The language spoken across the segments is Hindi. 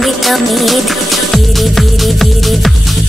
अमृत मेध धीरे धीरे धीरे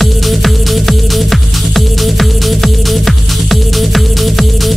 धीरे धीरे धीरे धीरे धीरे धीरे धीरे धीरे धीरे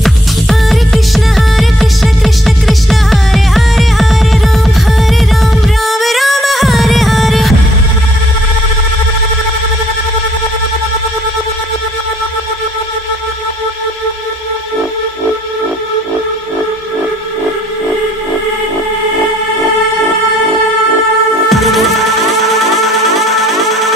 हरे कृष्ण हरे कृष्ण कृष्ण कृष्ण हरे हरे हरे राम हरे राम राम राम हरे हरे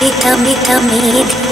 Vitamin, vitamin.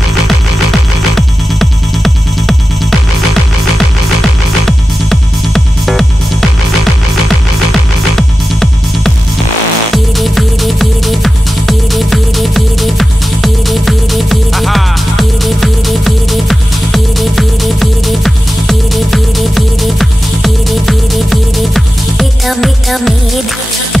अमी अमीर